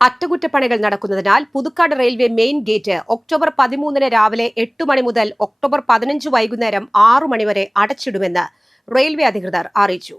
അറ്റകുറ്റപ്പണികൾ നടക്കുന്നതിനാൽ Puthukkad railway main gate October പതിമൂന്നിന് രാവിലെ എട്ട് മണി മുതൽ ഒക്ടോബർ പതിനഞ്ച് വൈകുന്നേരം ആറു മണിവരെ അടച്ചിടുമെന്ന് റെയിൽവേ അധികൃതർ അറിയിച്ചു.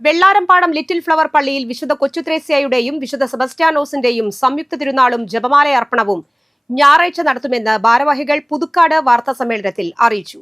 വെള്ളാരംപാടം ലിറ്റിൽ ഫ്ലവർ പള്ളിയിൽ വിശുദ്ധ കൊച്ചുത്രേസ്യയുടെയും വിശുദ്ധ സെബസ്റ്റ്യാനോസിന്റെയും സംയുക്ത തിരുനാളും ജപമാല അർപ്പണവും ഞായറാഴ്ച നടത്തുമെന്ന് ഭാരവാഹികൾ പുതുക്കാട് വാർത്താ സമ്മേളനത്തിൽ അറിയിച്ചു.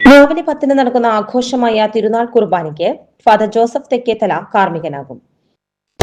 രാവിലെ പത്തിന് നടക്കുന്ന ആഘോഷമായ തിരുനാൾ കുർബാനയ്ക്ക് ഫാദർ ജോസഫ് തെക്കേത്തല കാർമ്മികനാകും.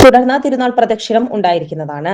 തുടർന്ന് തിരുനാൾ പ്രദക്ഷിണം ഉണ്ടായിരിക്കുന്നതാണ്.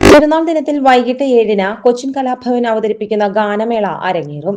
തിരുനാൾ ദിനത്തിൽ വൈകിട്ട് ഏഴിന് കൊച്ചിൻ കലാഭവൻ അവതരിപ്പിക്കുന്ന ഗാനമേള അരങ്ങേറും.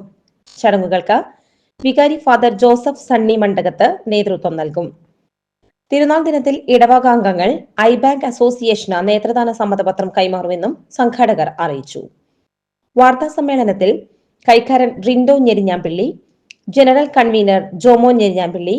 ചടങ്ങുകൾക്ക് വികാരി ഫാദർ ജോസഫ് സണ്ണി മണ്ഡകത്ത് നേതൃത്വം നൽകും. തിരുനാൾ ദിനത്തിൽ ഇടവകാംഗങ്ങൾ ഐ ബാങ്ക് അസോസിയേഷന് നേത്രദാന സമ്മതപത്രം കൈമാറുമെന്നും സംഘാടകർ അറിയിച്ചു. വാർത്താ സമ്മേളനത്തിൽ കൈക്കാരൻ Rindo Njerinjampilly general convener Jomo Njerinjampilly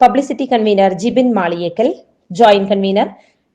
publicity convener Jibin Maliyekkal joint convener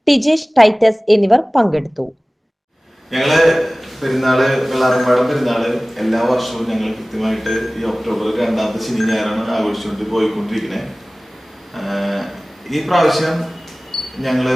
Tijesh Titus എന്നിവർ പങ്കെടുത്തു. ഞങ്ങൾ പെരുന്നാൾ വെള്ളാറമ്പാടം പെരുന്നാൾ എല്ലാ വർഷവും ഞങ്ങൾ കൃത്യമായിട്ട് ഈ ഒക്ടോബർ രണ്ടാമത്തെ ശനി ഞായറാണ് ആഘോഷിച്ചുകൊണ്ട് പോയിക്കൊണ്ടിരിക്കുന്നത് ഈ പ്രാവശ്യം ഞങ്ങൾ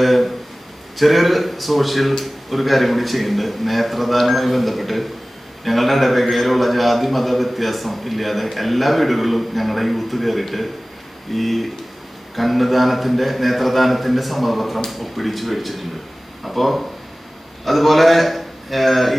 ചെറിയൊരു സോഷ്യൽ ഒരു കാര്യം കൂടി ചെയ്യുന്നുണ്ട്. നേത്രദാനവുമായി ബന്ധപ്പെട്ട് ഞങ്ങളുടെ ഇടവകയിലുള്ള ജാതി മത വ്യത്യാസം ഇല്ലാതെ എല്ലാ വീടുകളിലും ഞങ്ങളുടെ യൂത്ത് കയറിയിട്ട് ഈ കണ്ണുദാനത്തിന്റെ നേത്രദാനത്തിന്റെ സമ്മതപത്രം ഒപ്പിടിച്ച് വെച്ചിട്ടുണ്ട് അപ്പോൾ അതുപോലെ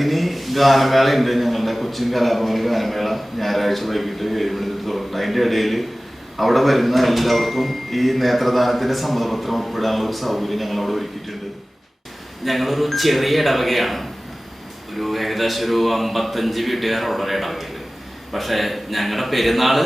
ഇനി ഗാനമേള ഉണ്ട് ഞങ്ങളുടെ കൊച്ചിൻ കലാഭവൻ ഗാനമേള ഞായറാഴ്ച വൈകിട്ട് ഏഴ് മണി തൊട്ട് തുടങ്ങുന്നുണ്ട്. അതിന്റെ ഇടയിൽ അവിടെ വരുന്ന എല്ലാവർക്കും ഈ നേത്രദാനത്തിന്റെ സമ്മതപത്രം ഒപ്പിടാനുള്ള ഒരു സൗകര്യം ഞങ്ങൾ അവിടെ ഒരുക്കിയിട്ടുണ്ട്. ഞങ്ങളൊരു ചെറിയ ഇടവകയാണ്. ഒരു ഏകദേശം ഒരു അമ്പത്തഞ്ച് വീട്ടുകാർ ഒരു ഇടവകയിൽ. പക്ഷേ ഞങ്ങളുടെ പെരുന്നാൾ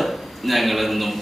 ഞങ്ങളെന്നും